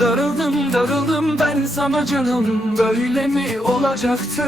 Darıldım darıldım ben sana canım Böyle mi olacaktı?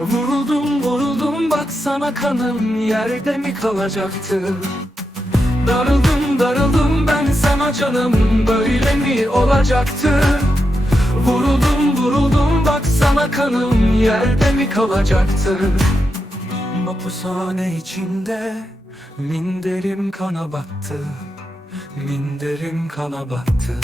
Vuruldum vuruldum bak sana kanım Yerde mi kalacaktı? Darıldım darıldım ben sana canım Böyle mi olacaktı? Vuruldum vuruldum bak sana kanım Yerde mi kalacaktı? Mapushane içinde Minderim kana battı Minderim kana battı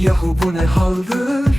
Yahu bu ne haldır?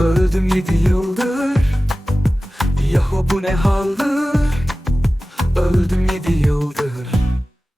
Öldüm yedi yıldır. Yahu bu ne haldır? Öldüm yedi yıldır.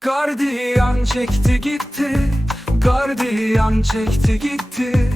Gardiyan çekti gitti Gardiyan çekti gitti.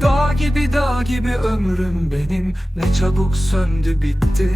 Dağ gibi dağ gibi ömrüm benim. Ne çabuk söndü bitti.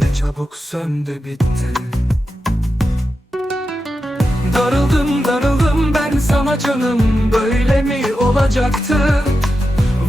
Ne çabuk söndü bitti. Darıldım darıldım ben sana canım Böyle olacaktı.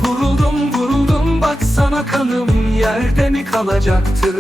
Vuruldum vuruldum bak sana kanım Yerde mi kalacaktı?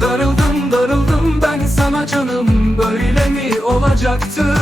Darıldım darıldım ben sana canım Böyle mi olacaktı?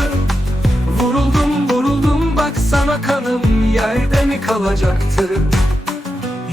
Vuruldum vuruldum bak sana kanım Yerde mi kalacaktı?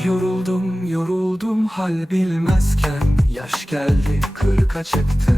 Yoruldum yoruldum hal bilmezken Yaş geldi kırka çıktı.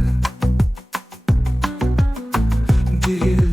Dirildim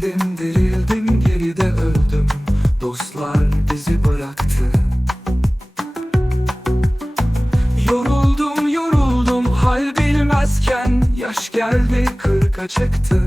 geldi kırka çıktı.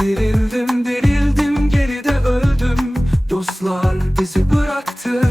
Dirildim dirildim geride öldüm. Dostlar bizi bıraktı.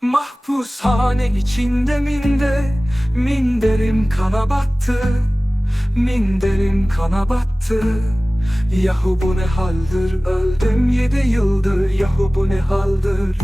Mahpushane içinde minde. Minderim kana battı Minderim kana battı Yahu bu ne haldir Öldüm yedi yıldır. Yahu bu ne haldir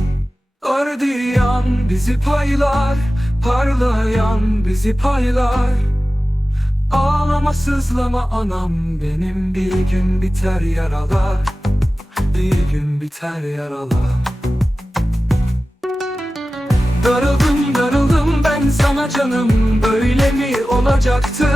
Ardiyan bizi paylar Parlayan bizi paylar Ağlama sızlama anam benim. Bir gün biter yaralar Bir gün biter yaralar. Darıldım darıldım ben sana canım. Böyle mi olacaktı?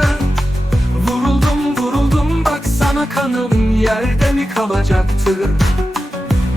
Vuruldum vuruldum bak sana kanım Yerde mi kalacaktı?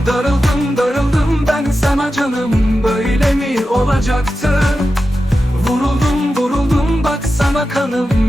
Darıldım darıldım ben sana canım. Böyle mi olacaktı? Vuruldum vuruldum bak sana kanım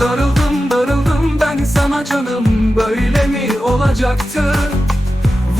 Darıldım darıldım ben sana canım. Böyle mi olacaktı?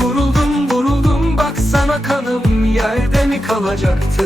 Vuruldum vuruldum bak sana kanım. Yerde mi kalacaktı